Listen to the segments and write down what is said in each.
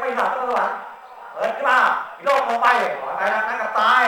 ไม่หสับตัวหลังเออดขึ้นมาโลกลงไปไปทางนั้นกับซ้าย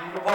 ยิงลูกห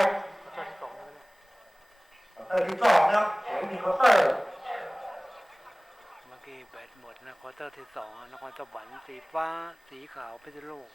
เออที่สองนะครับเสีคอเตอร์เมื่อกี้แบตหมดนะคอเตอร์ที่สองนครสวรรค์สีฟ้าสีขาวพิษณุโลก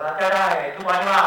เราจะได้ทุกวันว่า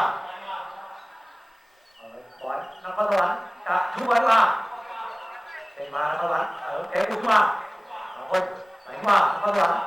ขวันนครสวรรค์จทุกวันว่าเป็นมานครสวรรค์เออเตะทุกวันสองคน ไหนว่านครสวรรค์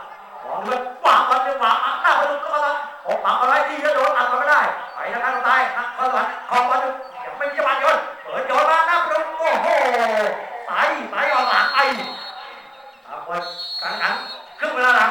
สองเลือดวางบอลเลือดวางอะหน้าประตูนครสวรรค์ออกหมาอะไรที่เยอะโดนอัดก็ไม่ได้ไปทางการตายนครสวรรค์คลองบอลอยู่ยังไม่จังหวะโยนเปิดโยนมาหน้าประตูโอ้โหสายสายออกหลังไปเอาคนกลางหลังครึ่งเวลาหลัง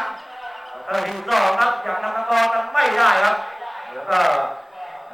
เออทีมสองครับอยังนำตะกอกันไม่ได้ครับแล้วก็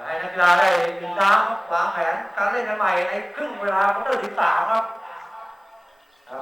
ให้นักกีฬาได้ติดตามวางแผนการเล่นใหม่ในครึ่งเวลาควอเตอร์ที่สามครับ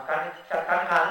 การจัดการแข่งขัน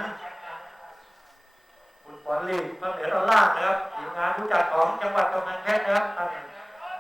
ลีกเมืองเหนือตอนล่างนะครับทีมงานผู้จัดของจังหวัดกำแพงเพชรนะครับท่าน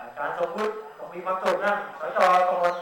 อาจารย์สมพุทธต้องมีความสุขนั่นสจตำบล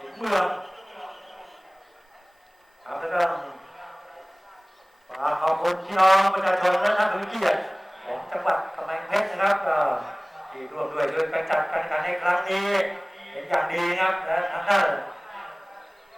สิงห์เมืองครับแล้วก็ฝากขอบคุณพี่น้องประชาชนและท่านผู้เกียรติของจังหวัดกำแพงเพชรนะครับที่ร่วมด้วยด้วยการจัดการแข่งขันในครั้งนี้เป็นอย่างดีนะครับและทางด้าน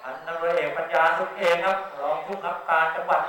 อันนักเรียนเอกปัญญาสุขเองครับรองผู้ขับการจังหวัด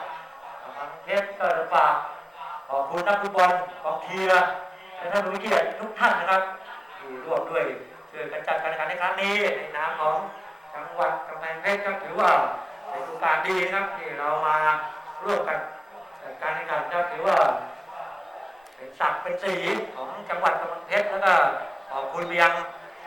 กำแพงเพชรก็จะฝาก ขอบคุณนักฟุตบอลกองเชียร์และท่านผู้มีเกียรติทุกท่านนะครับที่ร่วมด้วยช่วยกันจัดการแข่งขันในครั้งนี้ในนามของจังหวัดกำแพงเพชรก็ถือว่าเป็นโอกาสดีนะครับที่เรามาร่วมกันจัดการแข่งขันก็ถือว่าเป็นศักดิ์เป็นสีของจังหวัดกำแพงเพชรแล้วก็ขอบคุณไปยัง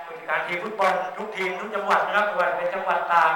ผู้จัดการทีมฟุตบอลทุกทีมทุกจังหวัดนะครับไม่ว่าจะเป็นจังหวัดตาก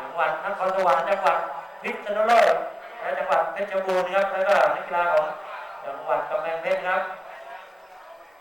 จังหวัดนครสวรรค์จังหวัดพิษณุโลกและจังหวัดเพชรบูรณ์นะครับแล้วก็นักกีฬาของ จังหวัดกำแพงเพชรนะครับ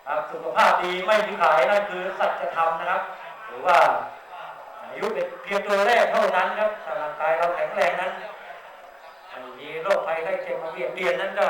ครับสุขภาพดีไม่มีขายนั่นคือสัจธรรมนะครับ หรือว่าอายุเป็นเพียงตัวเลขเท่านั้นครับถ้าร่างกายเราแข็งแรงนั้นมีโรคภัยไข้เจ็บมาเบียดเบียนนั้นก็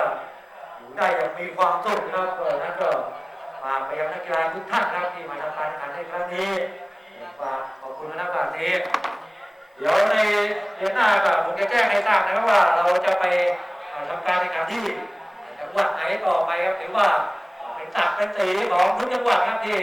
อยู่ได้อย่างมีความสุขนะครับนั่นก็ฝากไปยังนักกีฬาทุกท่านครับที่มาทำการแข่งขันในครั้งนี้ฝากขอบคุณนะครับแบบนี้เดี๋ยวในเดือนหน้าก็ผมจะแจ้งให้ทราบนะครับว่าเราจะไปทำการแข่งขันที่ จังหวัดไหนต่อไปครับถือว่าเป็นศักเป็นสีของทุกจังหวัดครับที่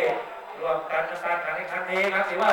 รวมกันทำการแข่งขันในครั้งนี้ครับถือว่า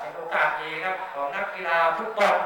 เป็นโอกาสดีครับของนักกีฬาฟุตบอล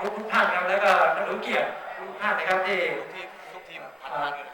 ทุกทุกท่านครับแล้วก็ท่านหนูเกียรติทุกท่านนะครับที่ทีมทุกทีมพันห้านห้า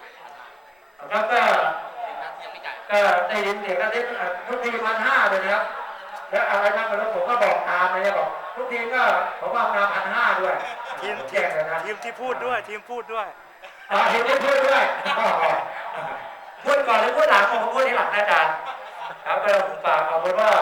ครับก็จ่ายก็ได้ยินเสียงกันที่ทุกทีมพันห้าเลยนะครับแล้วอะไรนั่นแล้วผมก็บอกตามเลยบอกทุกทีมก็ผมว่ามาพันห้าด้วยทีมแจ้งเลยนะทีมที่พูดด้วยทีมพูดด้วย อ่าทีมที่พูดด้วยพูดก่อนหรือพูดหลังผมพูดที่หลังอาจารย์ครับก็ผมฝากขอบคุณว่า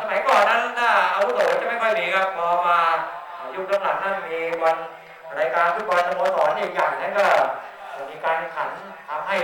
สมัยก่อนนั้นถ้าอาวุโสจะไม่ค่อยมีครับพอมายุคหลังนั้นมีวันรายการฟุตบอลสโมสรใหญ่ๆนั้นก็มีการแข่งขันทำให้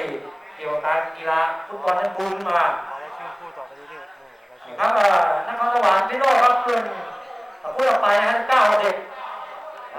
เกี่ยวกับการกีฬาฟุตบอลนั้นบูมมาครับเอ่อนครสวรรค์พิโรจน์ครับขึ้นพูดออกไปนะฮะเก้าเด็ก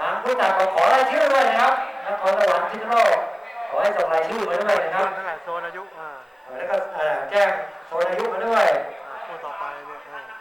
นะผู้จัดขอขอรายชื่อด้วยนะครับ นครสวรรค์พิโรจน์ขอให้ส่งรายชื่อมาด้วยนะครับเท่าไหร่โซนอายุอ่าแล้วก็เอ่อแจ้งโซนอายุมาด้วยอ่าพูดต่อไปเรื่อยๆเออ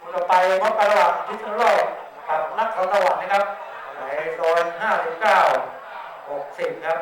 คุณต่อไปพบกันระหว่างพิษณุโลกกับนักขอสวรรค์นะครับในโซน59 60 ครับ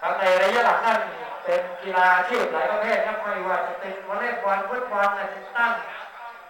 ครับในระยะหลังนั้นเป็นกีฬาอาชีพหลายประเภทครับไม่ว่าจะเป็นวอลเลย์บอลฟุตบอลแบดมินตัน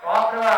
กอล์ฟหรือว่า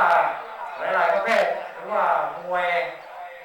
หลายๆประเภทหรือว่ามวย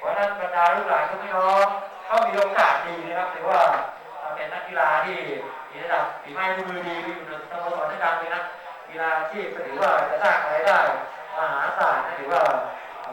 เพราะนั้นบรรดาลูกหลานทุกพี่น้องก็มีโอกาสดีนะครับถือว่าเป็นนักกีฬาที่มีระดับฝีไม้มือดีมีอยู่ในสโมสรดังเลยนะกีฬาที่ถือว่าจะสร้างรายได้มหาศาลนะถือว่า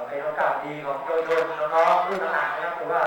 เป็นโอกาสดีของเยาวชนน้องๆรุ่นหลังๆนะครับถือว่า